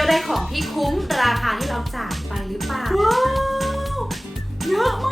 ยวได้ของที่คุ้มราคาที่เราจ่ายไปหรือเปล่า ว้าวเยอะม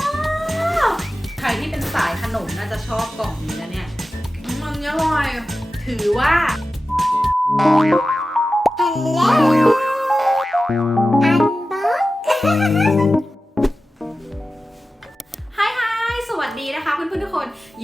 าก ใครที่เป็นสายขนมน่าจะชอบกล่องนี้นะเนี่ย มันอร่อย ถือว่าฮ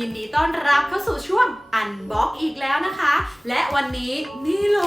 ยินดีต้อนรับเข้าสู่ช่วงอันบ็อกอีกแล้วนะคะ และวันนี้นี่เล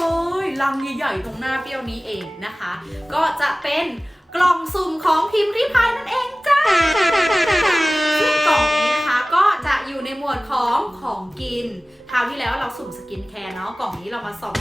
ยลังใหญ่ๆตรงหน้าเปรี้ยวนี้เองนะคะ ก็จะเป็นกล่องสุ่มของพิมพ์ริพายนั่นเองจ้าซึ่งกล่องนี้นะคะก็จะอยู่ในหมวดของของกินคราวที่แล้วเราสุ่มสกินแคร์เนาะกล่องนี้เรามาส่อง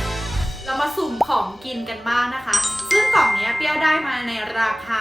เรามาสุ่มของกินกันบ้างนะคะ ซึ่งกล่องนี้เปรี้ยวได้มาในราคา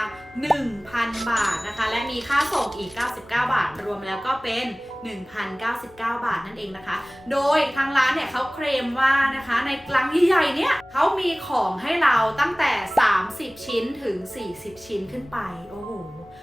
1,000 บาทนะคะ และมีค่าส่งอีก 99 บาท รวมแล้วก็เป็น 1,099 บาทนั่นเองนะคะ โดยทางร้านเนี่ยเขาเคลมว่านะคะ ในกลังใหญ่ๆเนี่ยเขามีของให้เราตั้งแต่ 30 ชิ้นถึง 40 ชิ้นขึ้นไป โอ้โห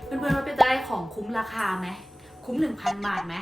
เพื่อนๆว่าเป็นจะได้ของคุ้มราคาไหมคุ้ม 1,000 บาทไหม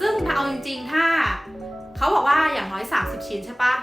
ซึ่งถ้าเอาจริงๆ ถ้าเขาบอกว่าอย่างน้อย 30 ชิ้นใช่ปะ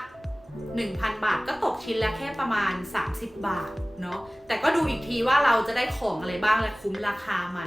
1,000 บาทก็ตกชิ้นละแค่ประมาณ 30 บาทเนาะ แต่ก็ดูอีกทีว่าเราจะได้ของอะไรบ้างและคุ้มราคาไหม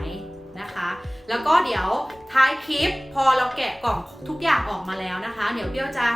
นะคะ แล้วก็เดี๋ยวท้ายคลิปพอเราแกะกล่องทุกอย่างออกมาแล้วนะคะ เดี๋ยวเปี้ยวจะ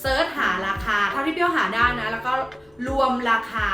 เซิร์ชหาราคาเท่าที่เปี้ยวหาได้นะแล้วก็รวมราคา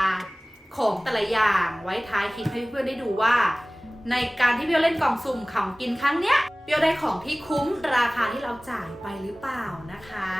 ของแต่ละอย่างไว้ท้ายคลิปให้เพื่อนๆได้ดูว่า ในการที่เปียวเล่นกล่องสุ่มของกินครั้งเนี้ย เปียวได้ของที่คุ้มราคาที่เราจ่ายไปหรือเปล่านะคะ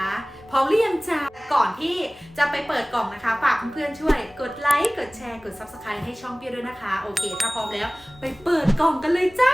พร้อมหรือยังจ้าก่อนที่จะไปเปิดกล่องนะคะ ฝากเพื่อนๆช่วย กดไลค์ กดแชร์ กด subscribe ให้ช่องเปียวด้วยนะคะ โอเค ถ้าพร้อมแล้ว ไปเปิดกล่องกันเลยจ้า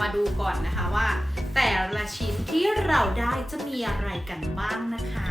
มาดูก่อนนะคะว่า แต่ละชิ้นที่เราได้จะมีอะไรกันบ้างนะคะ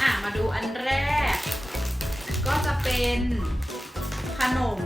อะมาดูอันแรก ก็จะเป็นขนม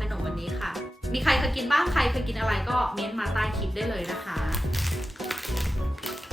ขนมวันนี้ค่ะ มีใครเคยกินบ้างใครเคยกินอะไรก็เม้นต์มาใต้คลิปได้เลยนะคะ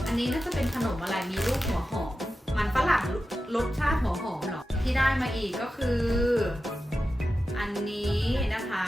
อันนี้น่าจะเป็นขนมอะไรมีรูปหัวหอมมันฝรั่งรสชาติหัวหอมเหรอที่ได้มาอีกก็คือ อันนี้นะคะ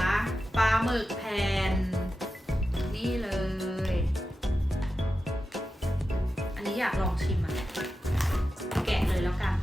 ปลาหมึกแผ่นนี่เลย อันนี้อยากลองชิมอะ แกะเลยแล้วกัน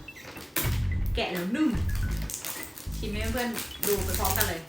แกะแล้วนึ่งชิมให้เพื่อนๆดูไปพร้อมกันเลย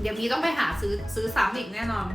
เดี๋ยวพี่ต้องไปหาซื้อซื้อซ้ำอีกแน่นอน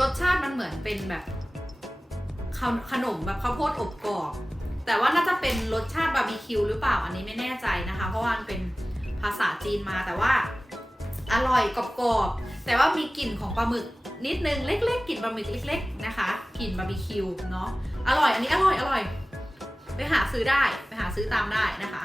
รสชาติมันเหมือนเป็นแบบขนขนมแบบข้าวโพดอบกรอบ แต่ว่าน่าจะเป็นรสชาติบาร์บีคิวหรือเปล่าอันนี้ไม่แน่ใจนะคะ เพราะว่ามันเป็นภาษาจีนมาแต่ว่าอร่อยกรอบๆแต่ว่ามีกลิ่นของปลาหมึกนิดนึงเล็กๆกลิ่นปลาหมึกเล็กๆนะคะกลิ่นบาร์บีคิวเนาะอร่อยอันนี้อร่อยอร่อย ไปหาซื้อได้ไปหาซื้อตามได้นะคะ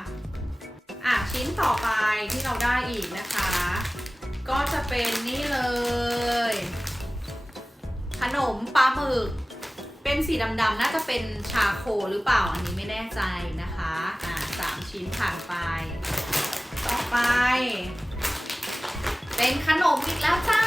อะชิ้นต่อไป ที่เราได้อีกนะคะ ก็จะเป็นนี่เลย ขนมปลาหมึก เป็นสีดำๆน่าจะเป็นชาโคหรือเปล่าอันนี้ไม่แน่ใจนะคะอะสามชิ้นผ่านไป ต่อไป เป็นขนมอีกแล้วจ้า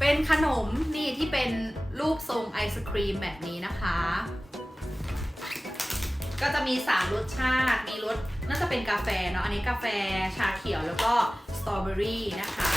เป็นขนมนี่ที่เป็นรูปทรงไอศครีมแบบนี้นะคะ ก็จะมี 3 รสชาติ มีรส น่าจะเป็นกาแฟเนาะ อันนี้กาแฟชาเขียวแล้วก็สตรอเบอรี่นะคะ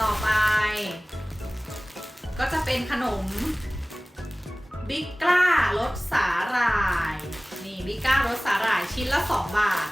ต่อไป ก็จะเป็นขนมบิ๊กกล้ารสสาหร่าย นี่บิ๊กกล้ารสสาหร่ายชิ้นละ 2 บาท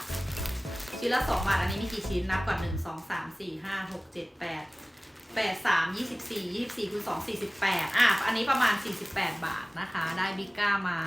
ชิ้นละ 2 บาท อันนี้มีกี่ชิ้นนับก่อน 1 2 3 4 5 6 7 8 8 3 24 24คูณ2 48 อะ อันนี้ประมาณ 48 บาทนะคะ ได้บิ๊กก้ามา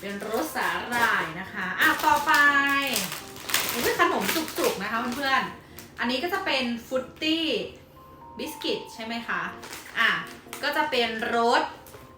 เป็นรสสาหร่ายนะคะอะต่อไปนี่คือขนมสุกๆนะคะเพื่อนๆอันนี้ก็จะเป็นฟุตตี้บิสกิตใช่ไหมคะอะก็จะเป็นรส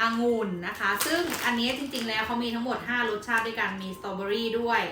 องุ่นนะคะ ซึ่งอันนี้จริงๆแล้วเขามีทั้งหมด 5 รสชาติด้วยกันมีสตรอเบอรี่ด้วย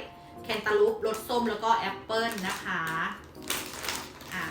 แคนตาลูปรสส้มแล้วก็แอปเปิลนะคะอะ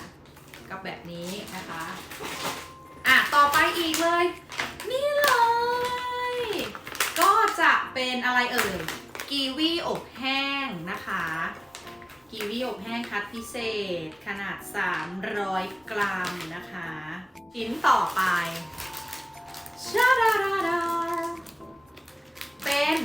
กับแบบนี้นะคะ อะ ต่อไปอีกเลย นี่เลย จะเป็นอะไรเอ่ยกีวีอบแห้งนะคะกีวีอบแห้งคัดพิเศษ ขนาด 300 กรัมนะคะ ชิ้นต่อไปชาดาดาดาเป็น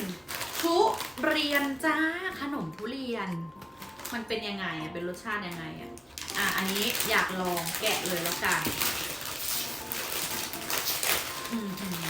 ทุเรียนจ้าขนมทุเรียน มันเป็นยังไงอะ เป็นรสชาติยังไงอะ อะ อันนี้อยากลองแกะเลยแล้วกัน อืม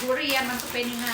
ทุเรียนมันจะเป็นยังไง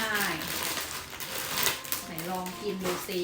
ไหนลองกินดูสิ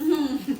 อื้อหือ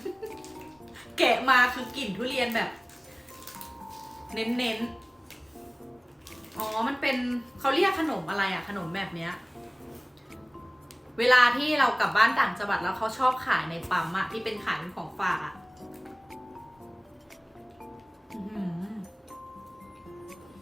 แกะมาคือกลิ่นทุเรียนแบบ เน้นๆ อ๋อ มันเป็นเขาเรียกขนมอะไรอะขนมแบบเนี้ย เวลาที่เรากลับบ้านต่างจังหวัดแล้วเขาชอบขายในปั๊มอะที่เป็นขายเป็นของฝากอะอื้อหือ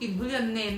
กลิ่นทุเรียนเน้น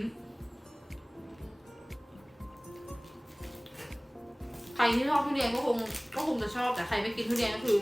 ที่ชอบทุเรียนก็คงก็คงจะชอบแต่ใครไม่กินทุเรียนก็คือ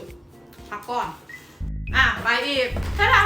พักก่อน อะไปอีกถ้าท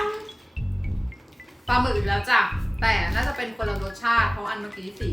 ำปลาหมึกอีกแล้วจ้ะแต่น่าจะเป็นคนละรสชาติเพราะอันเมื่อกี้สี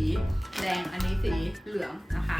แดงอันนี้สีเหลืองนะคะ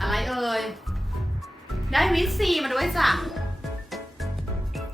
อะไรเอ่ยได้วิตซีมาด้วยจ้ะ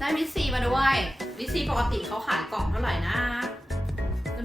ได้วิตซีมาด้วยวิตซีปกติเขาขายกล่องเท่าไหร่นะ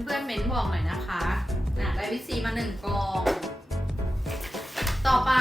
เพื่อนๆเม้นบอกหน่อยนะคะนะได้วิตซีมาหนึ่งกล่อง ต่อไป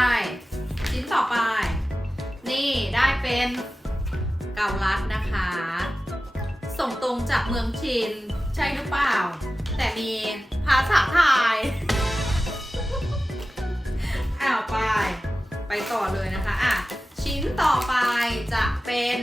ชิ้นต่อไป นี่ได้เป็นเกาลัดนะคะ ส่งตรงจากเมืองชินใช่หรือเปล่า แต่มีภาษาไทยอ้าวไป ไปต่อเลยนะคะอะชิ้นต่อไปจะเป็น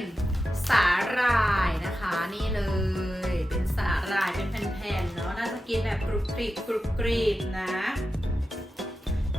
สาหร่ายนะคะนี่เลย เป็นสาหร่ายเป็นแผ่นๆเนาะน่าจะกินแบบกรุบกริบกรุบกริบนะ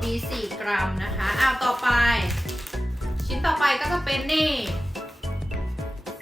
มี4กรัมนะคะอ้าวต่อไป ชิ้นต่อไปก็จะเป็นนี่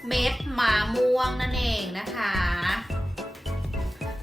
เม็ดมะม่วงนั่นเองนะคะ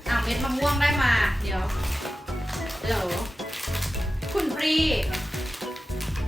อ้าวเม็ดมะม่วงได้มา เดี๋ยว เดี๋ยว คุณพรี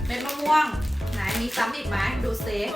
เม็ดมะม่วง ไหนมีซ้ำอีกไหมดูเซฟ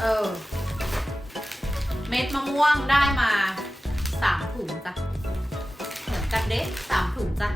เออ เม็ดมะม่วงได้มาสามถุง เอนกันเด็สามถุงจ้ะ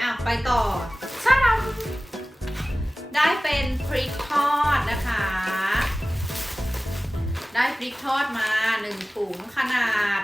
อะไปต่อชาดำได้เป็นพริกทอดนะคะ ได้พริกทอดมาหนึ่งถุงขนาด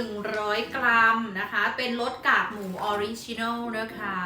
100 กรัมนะคะ เป็นรสกากหมูออริจินอลนะคะ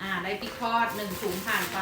อ่าได้พริกทอดหนึ่งถุงผ่านไป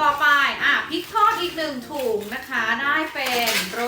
ต่อไปอะพริกทอดอีกหนึ่งถุงนะคะ ได้เป็นร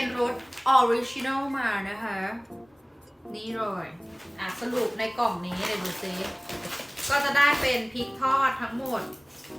เป็นรสออริจินอลมานะคะ นี่เลย อะ สรุปในกล่องนี้เลยดูซิก็จะได้เป็นพริกทอดทั้งหมด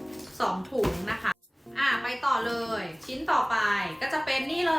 2 ถุงนะคะ อะ ไปต่อเลย ชิ้นต่อไปก็จะเป็นนี่เล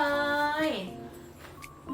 ย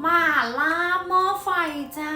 หมาล่าหม้อไฟจ้า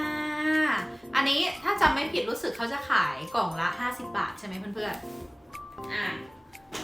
อันนี้ถ้าจำไม่ผิดรู้สึกเขาจะขายกล่องละ 50 บาทใช่ไหมเพื่อนๆ อะ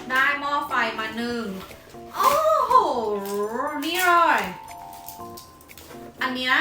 ได้หม้อไฟมาหนึ่ง ย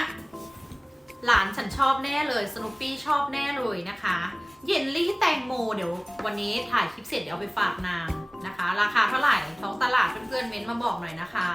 หลานฉันชอบแน่เลยสนุปปี้ชอบแน่เลยนะคะ เยลลี่แตงโมเดี๋ยววันนี้ถ่ายคลิปเสร็จเดี๋ยวเอาไปฝากนางนะคะ ราคาเท่าไหร่ท้องตลาดเพื่อนๆเม้นต์มาบอกหน่อยนะคะ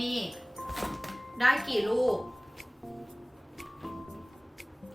นี่ ได้กี่ลูก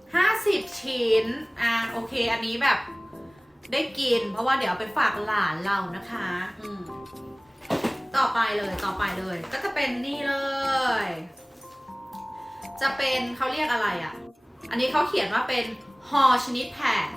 50ชิ้น อะโอเค อันนี้แบบได้กิน เพราะว่าเดี๋ยวเอาไปฝากหลานเรานะคะ อืมต่อไปเลยต่อไปเลย ก็จะเป็นนี่เลย จะเป็นเขาเรียกอะไรอะ่ะ อันนี้เขาเขียนว่าเป็นฮอชนิดแผ่น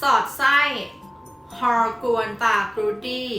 สอดไส้ฮอร์กวนตากรูดี้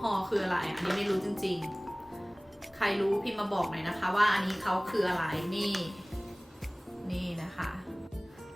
ฮอคืออะไรอะอันนี้ไม่รู้จริงๆ ใครรู้พิมพ์มาบอกหน่อยนะคะ ว่าอันนี้เขาคืออะไรนี่ นี่นะคะ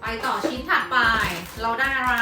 ไปต่อชิ้นถัดไป เราได้อะไร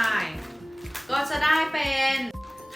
ก็จะได้เป็น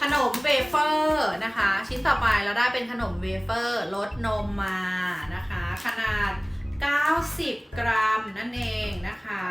ขนมเวเฟอร์นะคะ ชิ้นต่อไปเราได้เป็นขนมเวเฟอร์รสนมมานะคะ ขนาด 90 กรัมนั่นเองนะคะ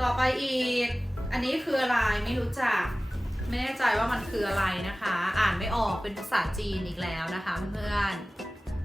ต่อไปอีก อันนี้คืออะไรไม่รู้จัก ไม่แน่ใจว่ามันคืออะไรนะคะ อ่านไม่ออกเป็นภาษาจีนอีกแล้วนะคะเพื่อน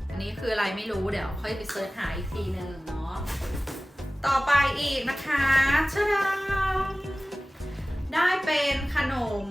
อันนี้คืออะไรไม่รู้เดี๋ยวค่อยไปเสิร์ชหาอีกทีหนึ่งเนาะต่อไปอีกนะคะชะดาได้เป็น นม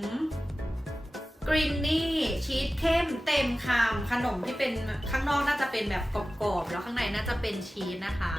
กรีนนี่ชีสเข้มเต็มคำขนมที่เป็นข้างนอกน่าจะเป็นแบบกรอบๆแล้วข้างในน่าจะเป็นชีสนะคะ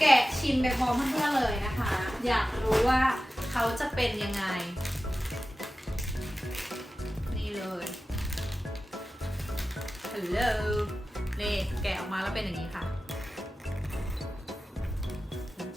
แกะชิมไปพร้อมเพื่อนๆเลยนะคะ อยากรู้ว่าเขาจะเป็นยังไง นี่เลยฮัลโหลนี่แกะออกมาแล้วเป็นอย่างนี้ค่ะ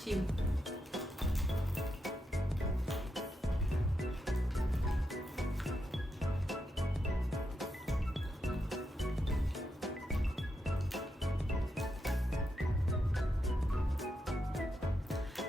ชิม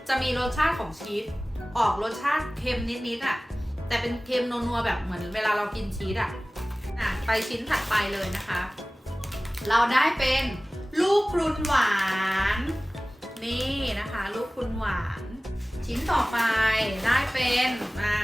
จะมีรสชาติของชีสออกรสชาติเค็มนิดๆอะ แต่เป็นเค็มนัวๆแบบเหมือนเวลาเรากินชีสอะอะไปชิ้นถัดไปเลยนะคะ เราได้เป็นลูกพรุนหวาน นี่นะคะ ลูกพรุนหวาน ชิ้นต่อไปได้เป็นอ่า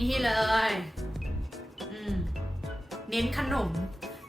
นี่เลยอืมเน้นขนม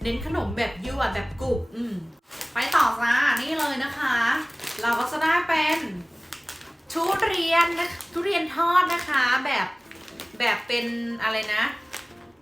เน้นขนมแบบยั่วแบบกรุบอืมไปต่อจ้านี่เลยนะคะ เราก็จะได้เป็น ทุเรียนนะทุเรียนทอดนะคะแบบแบบเป็นอะไรนะ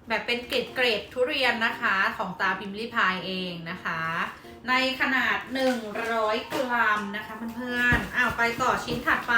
แบบเป็นเกรดเกรดทุเรียนนะคะของตาพิมพ์ลิพายเองนะคะ ในขนาด 100 กรัมนะคะเพื่อนๆอ้าวไปต่อชิ้นถัดไป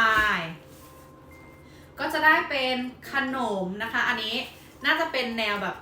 ก็จะได้เป็นขนมนะคะ อันนี้น่าจะเป็นแนวแบบ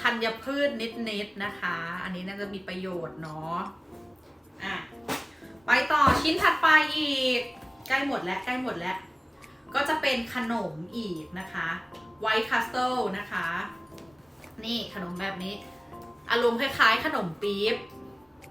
ธัญพืชนิดๆนะคะ อันนี้น่าจะมีประโยชน์เนาะอะไปต่อชิ้นถัดไปอีก ใกล้หมดแล้วใกล้หมดแล้ว ก็จะเป็นขนมอีกนะคะไวท์คัสเตลนะคะ นี่ขนมแบบนี้ อารมณ์คล้ายๆ ขนมปี๊บ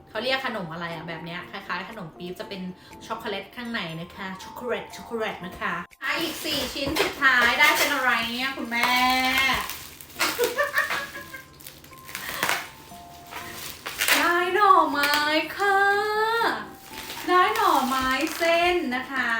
เขาเรียกขนมอะไรอะแบบเนี้ยคล้ายๆ ขนมปี๊บจะเป็นช็อกโกแลตข้างในนะคะช็อกโกแลตช็อกโกแลตนะคะอะอีก 4 ชิ้นสุดท้ายได้เป็นอะไรเนี่ยคุณแม่ ม้เส้นนะคะ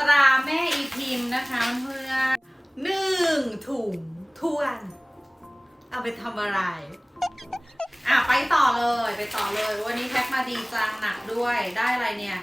ตราแม่อีพิมพ์นะคะเพื่อนหนึ่งถุงทวน เอาไปทำอะไร อะไปต่อเลยไปต่อเลย วันนี้แพ็คมาดีจังหนักด้วยได้อะไรเนี่ย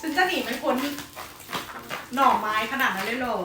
ฉันจะหนีไม่พ้นหน่อไม้ขนาดนั้นเลยเหรอ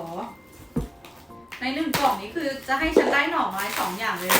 ในหนึ่งกล่องนี้คือจะให้ฉันได้หน่อไม้สองอย่างเลย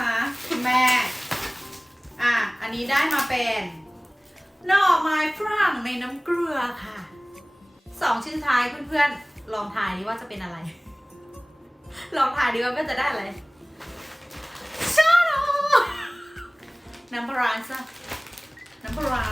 ฮะคุณแม่ อันนี้ได้มาเป็นหน่อไม้ฝรั่งในน้ำเกลือค่ะสองชิ้นท้ายเพื่อนๆ ลองทายดิว่าจะเป็นอะไร ลองทายดิว่าจะได้อะไรชาโนน้ำปลาร้าจ้ะน้ำปลา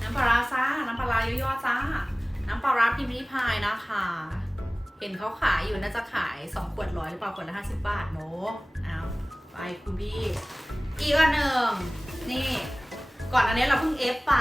น้ำปลาซ่าน้ำปลาย่อๆจ้าน้ำปลาพิมพ์ริพายนะคะ เห็นเขาขายอยู่น่าจะขาย 2 ขวดร้อยหรือเปล่าขวดละ 50 บาทเนอะเอาไปคุณพี่ อีกอันหนึ่งนี่ ก่อนอันนี้เราเพิ่งเอฟไป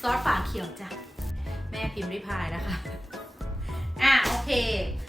ซอสฝาเขียวจ้ะ แม่พิมพ์ริพายนะคะ อะ โอเค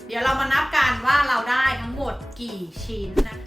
เดี๋ยวเรามานับกันว่าเราได้ทั้งหมดกี่ชิ้นนะคะอะ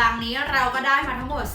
ลังนี้เราก็ได้มาทั้งหมด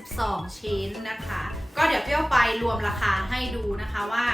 32 ชิ้นนะคะ ก็เดี๋ยวเปรี้ยวไปรวมราคาให้ดูนะคะว่า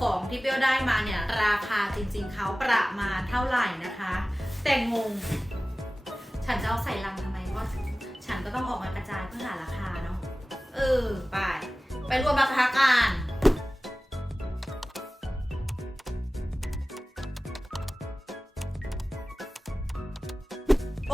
ของที่เปรี้ยวได้มาเนี่ยราคาจริงๆเขาประมาณเท่าไหร่นะคะ แต่งง ฉันจะเอาใส่ลังทำไมเพราะฉันก็ต้องออกมากระจายเพื่อหาราคาเนาะเออไป ไปรวมราคากัน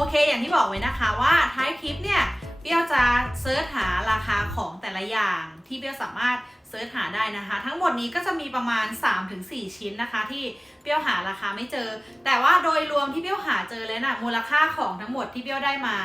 อเค อย่างที่บอกไว้นะคะว่าท้ายคลิปเนี่ยเปรี้ยวจะเซิร์ชหาราคาของแต่ละอย่าง ที่เปรี้ยวสามารถเซิร์ชหาได้นะคะ ทั้งหมดนี้ก็จะมีประมาณ 3-4 ชิ้นนะคะ ที่เปรี้ยวหาราคาไม่เจอ แต่ว่าโดยรวมที่เปรี้ยวหาเจอแล้วนะ่ะมูลค่าของทั้งหมดที่เปรี้ยวได้มา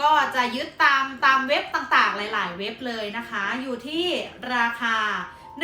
ก็จะยึดตามตามเว็บต่างๆ หลาย ๆ เว็บเลยนะคะ อยู่ที่ราคา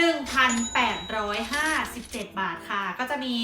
1,857 บาทค่ะ ก็จะมี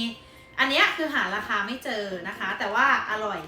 อันนี้คือหาราคาไม่เจอนะคะ แต่ว่าอร่อย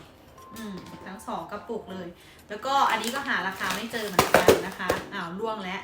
อืมทั้งสองกระปุกเลย แล้วก็อันนี้ก็หาราคาไม่เจอเหมือนกันนะคะอ้าวล่วงแล้ว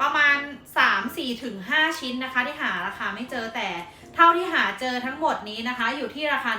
ประมาณ 3 4ถึง5ชิ้นนะคะ ที่หาราคาไม่เจอแต่เท่าที่หาเจอทั้งหมดนี้นะคะ อยู่ที่ราคา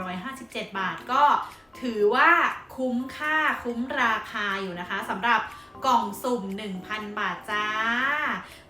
1,857 บาท ก็ถือว่าคุ้มค่าคุ้มราคาอยู่นะคะสำหรับกล่องสุ่ม 1,000 บาทจ้า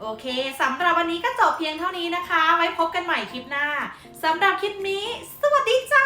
โอเคสำหรับวันนี้ก็จบเพียงเท่านี้นะคะ ไว้พบกันใหม่คลิปหน้าสำหรับคลิปนี้ สวัสดีจ้า